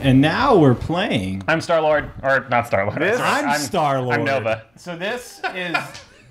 And now we're playing. I'm Star Lord, or not Star Lord. This- I'm Star-Lord. I'm Nova. So this is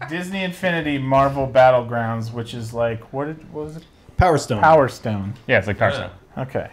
Disney Infinity Marvel Battlegrounds, which is like what, did, what was it? Power Stone. Power Stone. Yeah, it's like Tarzan. Okay.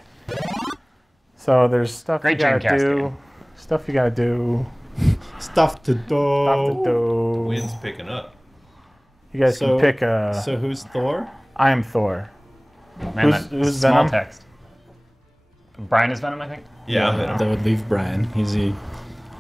So there's stuff Great you gotta Dreamcast do. game. Stuff you gotta do. Stuff to do. Stuff to do. Wind's picking up. You guys So- can pick a. So who's Thor? I am Thor. Man, Who's- that who's small Venom? text. Bryan is Venom, I think. Yeah, I'm that would leave Bryan. He's the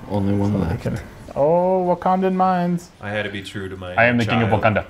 only one I left. can- Oh, Wakandan mines. I had to be true to my. I am the king of child. Wakanda.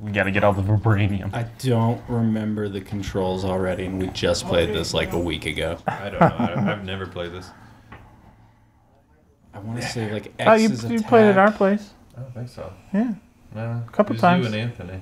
We gotta get all the vibranium. I don't remember the controls already, and we just played this like a week ago. I don't know. I, I've never played this. I want to say like X Oh, you, is you attack. played at our place. I don't think so. Yeah. No, Couple it was times. You and Anthony.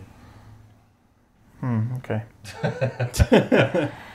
Hmm, okay.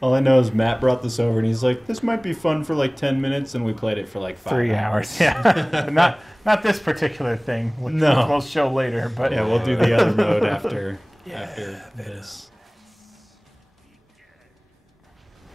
All I know is Matt brought this over, and he's like, "This might be fun for like ten minutes," and we played it for like five Three hours. Yeah. Not not this particular thing, which, No. which we'll show later. But Yeah, we'll do the other mode after after this.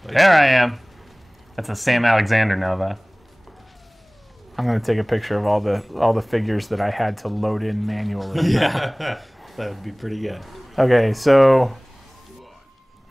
There I am. That's a Sam Alexander Nova. I'm gonna take a picture of all the all the figures that I had to load in manually. Yeah, that would be pretty good. Okay, so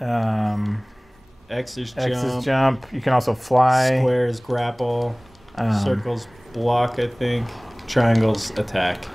um, X is X jump, is jump. You can also fly. squares grapple, Um, circles block. I think triangles attack.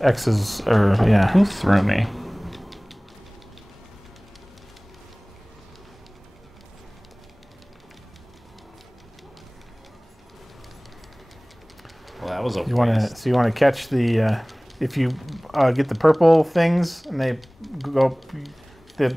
X is or yeah. Who threw me? Well, that was a You want to so you want to catch the uh, if you uh, get the purple things and they go the.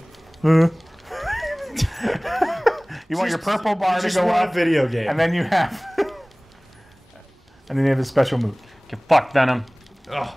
you want your purple bar to Just go want a up, video game. and then you have, and then you have a special move. Get fucked, Venom. Oh,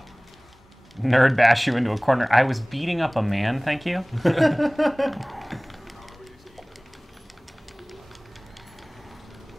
Nerd bash you into a corner. I was beating up a man, thank you.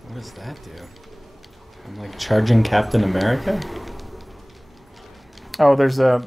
what does that do? I'm like charging Captain America. Oh, there's a,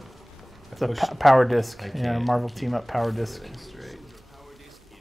it's a Push- power disc. I Yeah, can't. Marvel Team Up power disc. straight.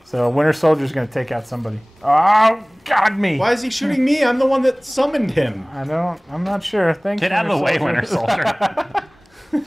So Winter Soldier's gonna take out somebody. Oh God, me! Why is he shooting me? I'm the one that summoned him. I don't. I'm not sure. Thanks. Get out of the way, Winter Winter Soldier.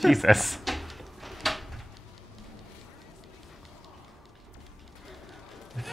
Jesus.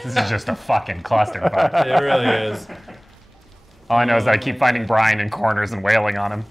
This is just a fucking clusterfuck. It really is. All I know is that I keep finding Bryan in corners and wailing on him.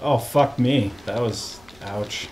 Oh fuck me. That was ouch.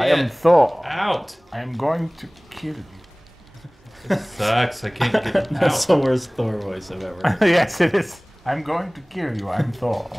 I am Thor. out. I am going to kill you. Sucks. I can't get That's out. the worst Thor voice I've ever. heard. yes, it is. I'm going to kill you. I'm Thor.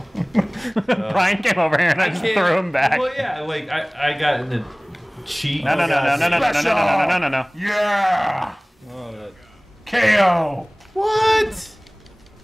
Bryan came over here and I, just threw him back. Well, yeah, like I, I got in the cheat. No, no, no, no, no, no, no, no, no, no, no, no, no. yeah. Oh, that- KO. What?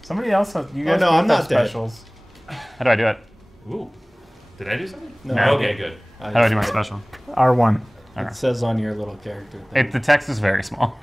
Somebody else. Has, you Oh, guys no, I'm not have dead. specials. How do I do it? Ooh. Did I do something? No. Okay, good. How do I do my special? R1. It says on your little character thing. It, the text is very small.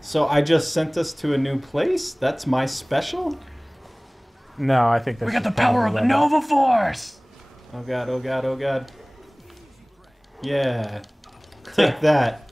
So I just sent us to a new place. That's my special. No, I think that's. We got the power of the level. Nova Force! Oh god. Oh god. Oh god. Yeah. Take that.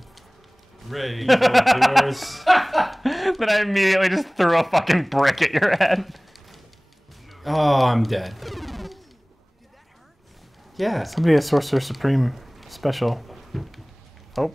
Ray. Doors. Then I immediately just threw a fucking brick at your head. Oh, I'm dead. Yeah. Somebody has Sorcerer Supreme special. Oh,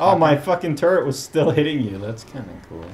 Oh, my fucking turret was still hitting you. That's kind of cool.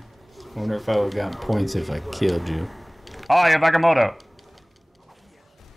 Wonder if I would have gotten points if I killed you. Oh, yeah, Agamotto.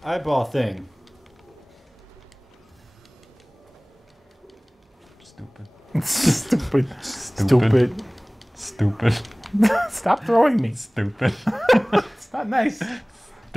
Eyeball thing. Stupid. stupid. Stupid. Stupid. Stupid. Stop throwing me. Stupid. It's not nice.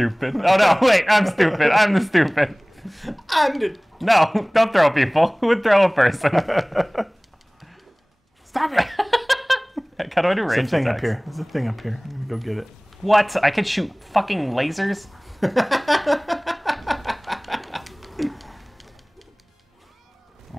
Stupid. Oh no, wait, I'm stupid. I'm the stupid. I'm the. No, don't throw people. Who would throw a person? Stop it. How do I do There's a range thing up here. There's a thing up here. I'm gonna go get it. What? I could shoot fucking lasers? oh,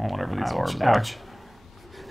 whatever these orbs Ouch. are. Ouch.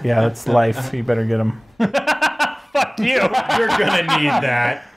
Yeah, that's life. You better get them. Fuck you! You're gonna need that.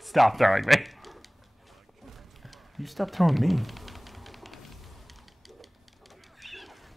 Stop throwing me. You stop throwing me.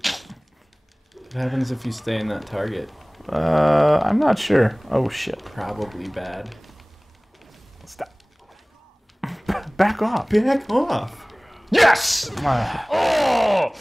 What happens if you stay in that target? Uh, I'm not sure. Oh shit! Probably bad. Stop. Back off. Back off. Yes! Oh!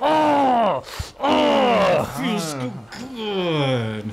Oh! Oh! Feels so good.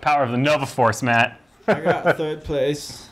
Power of the Nova Force, Matt. I got third place.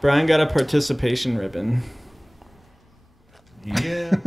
Bryan got a participation ribbon. Yeah.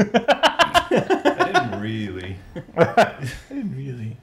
I didn't really. I didn't really.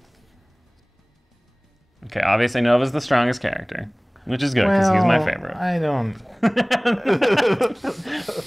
Okay, obviously Nova's the strongest character, which is good because he's my favorite. I don't.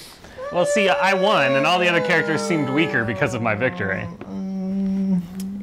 Well, see, I won, and all the other characters seemed weaker because of my victory.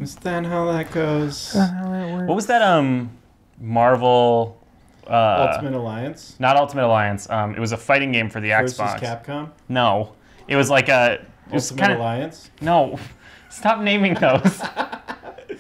Is that how that goes? What was that? Um, Marvel. Uh, Ultimate Alliance Not Ultimate Alliance. Um, it was a fighting game for the versus Xbox. Capcom. No, it was like a. It was Ultimate kind of Alliance. no. Stop naming those.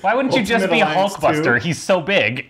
Why wouldn't you just Ultimate be Alliance Hulkbuster? 2. He's so big.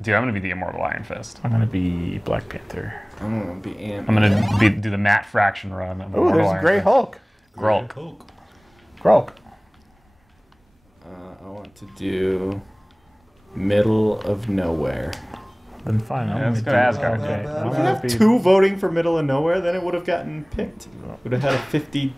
Dude, I'm gonna be the Immortal Iron Fist. I'm gonna be Black Panther. I'm gonna be Ant. I'm gonna be, do the Matt Fraction run. of Oh, Immortal there's a Iron Gray Fist. Hulk. Grulk. Coke. Grulk. Uh, I want to do middle of nowhere. Then fine. I'm Yeah, let's gonna go do- Asgard. Okay. I'm If you have be- two voting for middle of nowhere, then it would have gotten picked. Would have had a 50,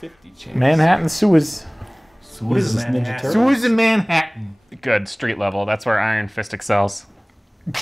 50 chance. Manhattan Sewers. What is this, Ninja Turtle? Sewers in Manhattan. Good street level. That's where Iron Fist excels.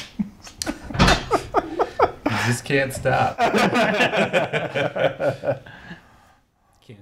You just can't stop. Can't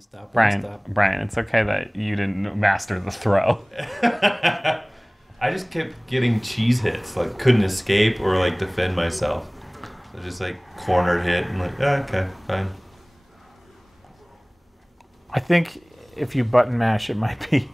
stop. Bryan, Stop. Bryan, it's okay that you didn't master the throw. I just kept getting cheese hits, like couldn't escape or like defend myself. So just like cornered hit and like, ah, okay, fine. I think if you button mash, it might be.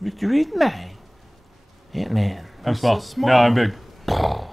Victory is mine. Ant Man. I'm so small. No, I'm big.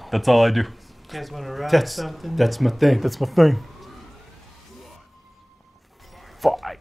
That's all I do. You guys want to ride That's something? that's my thing. That's my thing. Fight.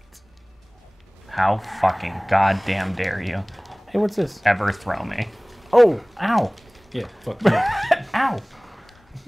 How fucking goddamn dare you Hey, what's this? ever throw me? Oh, ow. Yeah. Fuck yeah. Ow.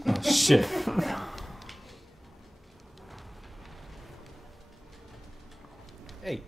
oh, shit. Hey,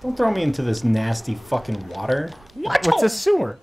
don't throw me into this nasty fucking water. What? What's a sewer?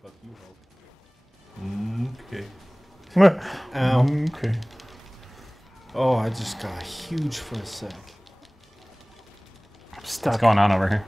Fuck you, Mm, okay. Ow. Okay. Oh, I just got huge for a sec. I'm stuck. What's going on over here?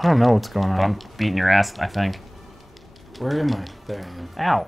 I don't know what's going But I'm beating your ass, I think. Where am I? There I am.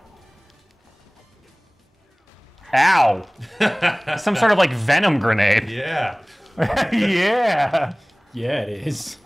Ow. Ow! Some sort of like venom grenade. Yeah. yeah. Yeah, it is.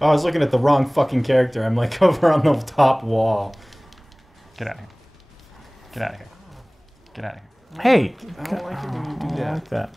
Oh, I was looking at the wrong fucking character. I'm like over on the top wall. Get out of here. Get out of here. Get out of here. Hey. I don't like it when you do I that. like that.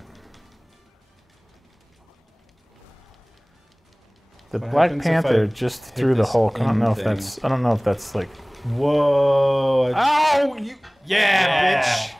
The What Black Panther just threw the Hulk. I don't know if that's. I don't know if that's like. Whoa! Oh, you. yeah, bitch.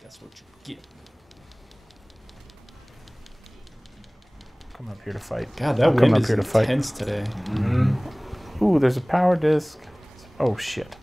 That's what you get. Come up here to fight. God, that I'm wind up is here to fight. intense today. Mm-hmm. Ooh, there's a power disc. Oh shit.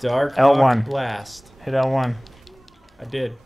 Dark L1. Blast. Hit L1. I did.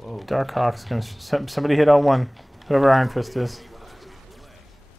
Whoa, Dark Hawk's gonna. some- Somebody hit L1. Whoever Iron Fist is.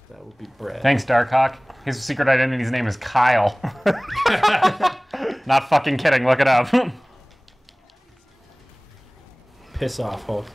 that would be Brad. Thanks, Darkhawk. His secret identity's name is Kyle. Not fucking kidding. Look it up. Piss off, Hulk.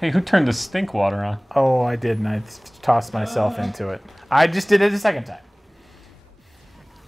hey, who turned the stink water on? Oh, I did, and I tossed myself ah. into it. I just did it a second time.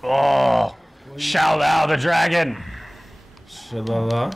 Oh, Shou-Lao the dragon. Shalala.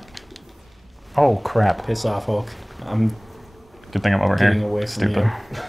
Oh crap. Piss off, Hulk. I'm Good thing I'm over getting here. away from Stupid. you.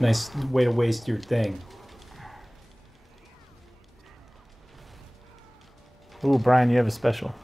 Nice way to waste your thing. Ooh, Bryan, you have a special.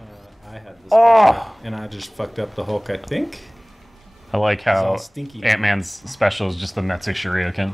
Uh, I had this, Oh! and I just fucked up the Hulk. I think. I like how. Ant Man's special is just the Metsu Shoryuken.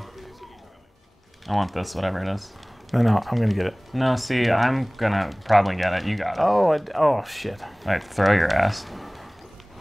I want this, whatever it is. No, no, I'm gonna get it. No, see, I'm gonna probably get it. You got it. Oh, I, oh shit. Alright, throw your ass.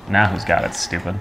Now who's got it, stupid?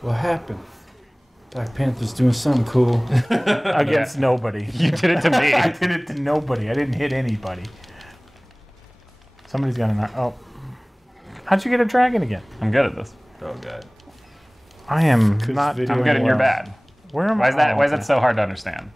What happened? Black Panther's doing something cool. Against nobody. You did it to me. I did it to nobody. I didn't hit anybody. Somebody's got an. Oh. How'd you get a dragon again? I'm good at this. Oh god. I am not. I'm good and you're bad. Where am Why is that? oh, Why is that so hard to understand?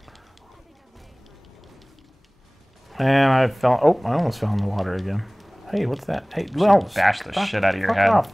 And I fell. Oh, I almost fell in the water again. Hey, what's that? Hey, no. Bash the fuck- shit out of your head. off.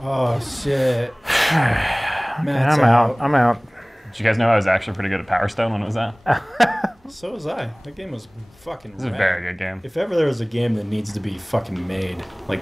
Oh shit. Matt's I'm out. I'm out. Did you guys know I was actually pretty good at Power Stone when it was that? So was I. That game was fucking. This is a very good game. If ever there was a game that needs to be fucking made, like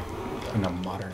in a modern.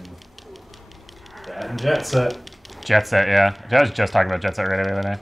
That and Jet Set. Jet Set, yeah. I was just talking about Jet Set Radio the other day.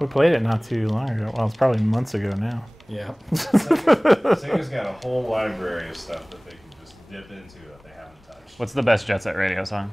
We played it not too long ago. Well, it's probably months ago now. Yeah. Sega's got a whole library of stuff that they can just dip into that they haven't touched. What's the best Jet Set Radio song?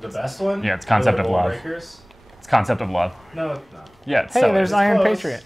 The best one? Yeah, it's Concept of Love. Breakers? It's Concept of Love. No, it's not. Yeah, it's Hey, so there's is. Iron close. Patriot.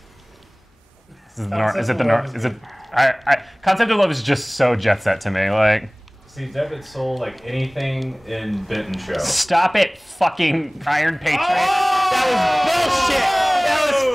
Is it the nor- is it the Concept of nor- Love is is it? I, I, Concept of Love is just so Jet Set to me. Like, See, Deavid Soul, like anything in Benton Show. stop it, fucking Iron Patriot. That was. That was bullshit. That was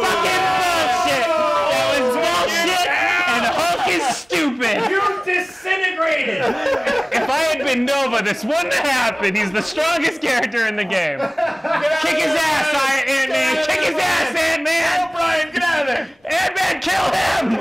disintegrated! If I had been Nova, this wouldn't have happened. He's the strongest character in the game. Kick his ass, Iron Ant Man. Kick his ass, Ant Man. Bryan, get out of there. Ant Man, kill him.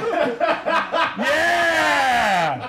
Yeah.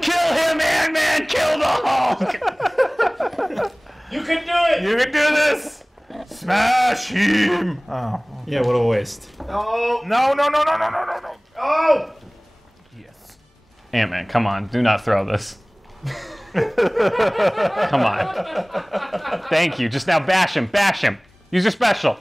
Kill him, Ant Man. Kill the Hulk. you can do it! You can do this. Smash him. Oh. Yeah. What a waste. Oh! No, no, no, no, no, no, no, no. Oh! Yes. Ant Man, come on. Do not throw this. come on. Thank you. Just now bash him. Bash him. Use your special.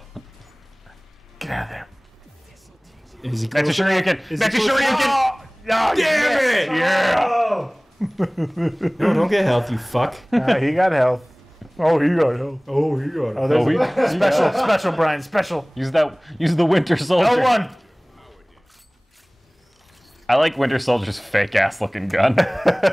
Get out of there. Is he That's a close? Shoryuken. Is That's a he close? Shoryuken. Oh, Damn it! Yeah. Oh! No, don't get health, you fuck. Uh, he got health. Oh, he got health. Oh, he got Oh, there's Oh, we- special, special, Bryan, special. Use that. Use the Winter Soldier. L1. I like Winter Soldier's fake ass looking gun.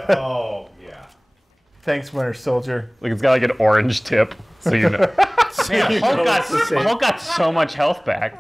Oh, yeah. Thanks, Winter Soldier. Look it's got like an orange tip, so you know. Man, Hulk got, It's the. Hulk got so much health back.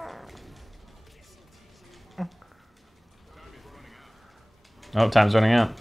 Oh, time's running out.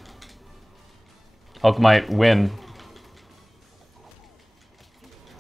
Hulk might win.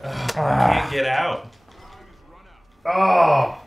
Can't get out. Oh!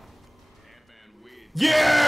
Yeah!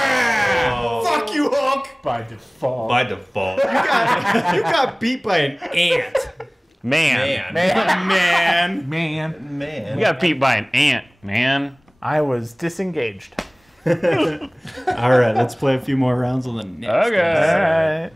Fuck you, Hulk! By default. By default. You got beat by an ant. Man. Man. Man. Man. Man. You got beat by an ant, man. I was disengaged. All right, let's play a few more rounds on the next. Okay. Alright.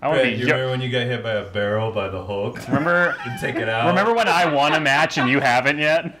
I want to be. you remember when you got hit by a barrel by the Hulk? remember, and take it out? remember when I won a match and you haven't yet?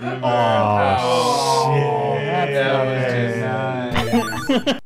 Oh, oh shit. That was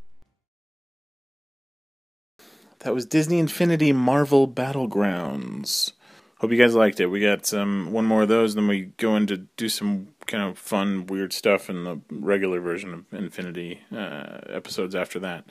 Disney Infinity Marvel Battlegrounds. Hope you guys liked it. We got um, one more of those, then we go into do some kind of fun, weird stuff in the regular version of Infinity uh, episodes after that.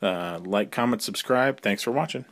Uh, like, comment, subscribe. Thanks for watching.